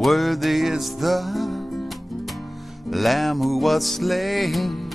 Worthy is the Lamb who was slain.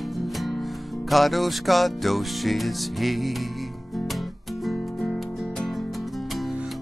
Kadosh, Kadosh is He.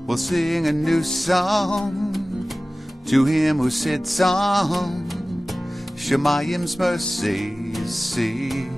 We'll sing a new song to Him who sits on Shemayim's mercy seat.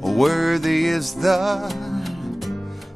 Worthy is the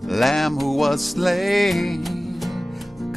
Lamb who was slain.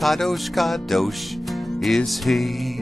Kadosh, Kadosh is He.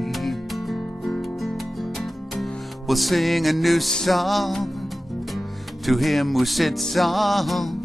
We'll sing a new song to Him who sits on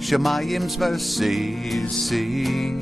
Shemayim's mercy seat.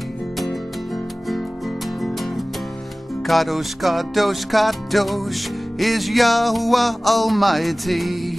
Kadosh, Kadosh, Kadosh is Yahweh Almighty,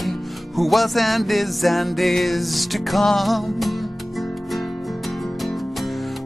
who was and is and is to come.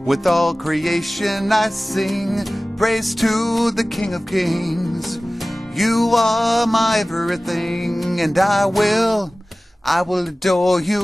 With all creation I sing praise to the King of Kings. You are my everything, and I will, I will adore you.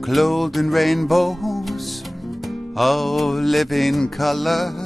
Clothed in rainbows of living color,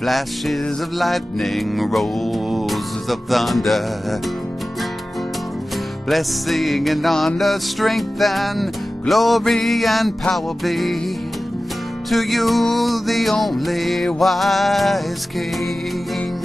flashes of lightning, rolls of thunder. Blessing and honor, strength and glory and power be to you, the only wise King.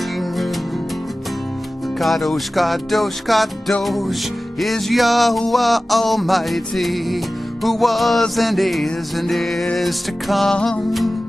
Kadosh, Kadosh, Kadosh is Yahweh Almighty, who was and is and is to come.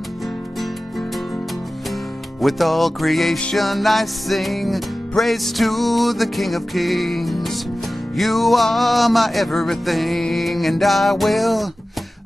With all creation I sing praise to the King of Kings. You are my everything, and I will,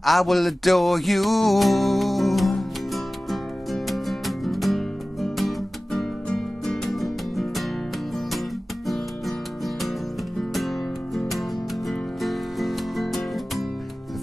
I will adore you.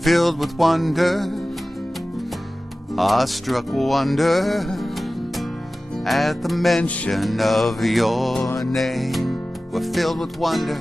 Filled with wonder, awestruck wonder at the mention of your name. We're filled with wonder.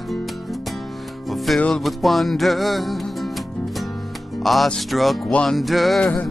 We're filled with wonder, awestruck wonder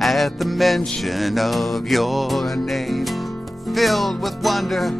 at the mention of your name. Filled with wonder,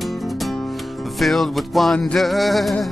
filled with wonder,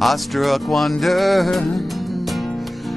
awestruck wonder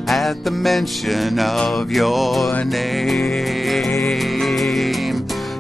at the mention of your name.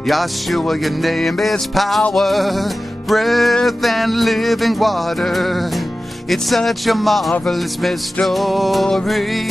Yahshua, your name is power, breath, and living water. It's such a marvelous mystery.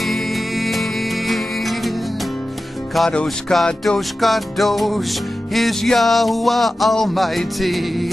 Kadosh, Kadosh, Kadosh is Yahweh Almighty,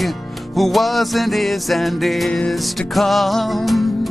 who was and is and is to come.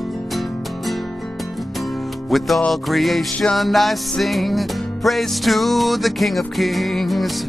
With all creation I sing praise to the King of Kings.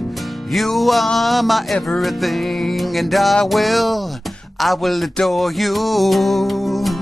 You are my everything, and I will, I will adore you.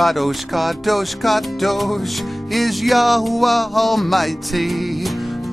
Kadosh, Kadosh, Kadosh is Yahweh Almighty,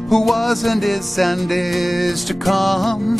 who was and is and is to come.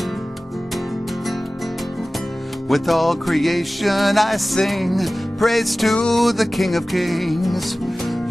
With all creation I sing praise to the King of Kings.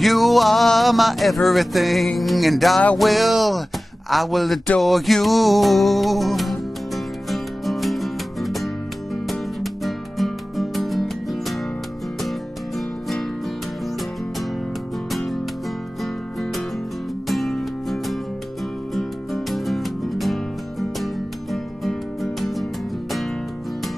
You are my everything, and I will, I will adore you.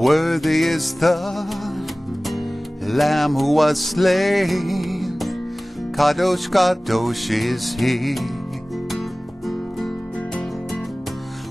Worthy is the Lamb who was slain. Kadosh, Kadosh is He.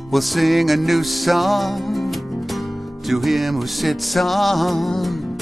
We'll sing a new song to him who sits on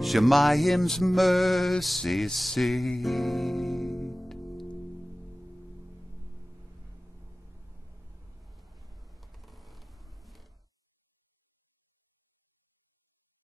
Shemayim's mercy seat.